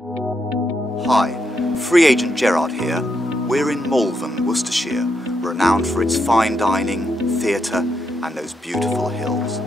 Hi, free agent Gerard here. We're in Malvern, Worcestershire, renowned for its fine dining, theatre, and those beautiful hills.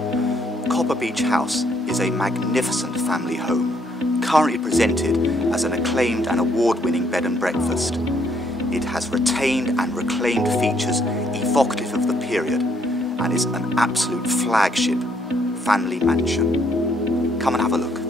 Copper Beech House is a magnificent family home, currently presented as an acclaimed and award winning bed and breakfast. It has retained and reclaimed features evocative of the period and is an absolute flagship family mansion. Come and have a look.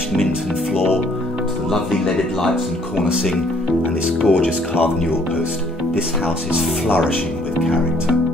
Unblemished Minton floor to the lovely leaded lights and cornicing and this gorgeous carved newel post, this house is flourishing with character.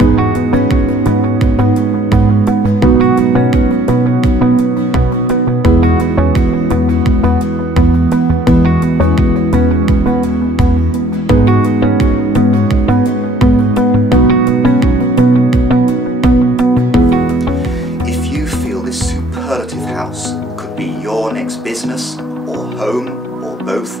House could be your next business or home or both,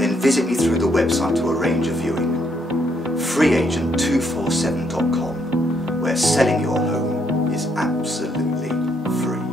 then visit me through the website to arrange a viewing. freeagent247.com, where selling your home is absolutely free.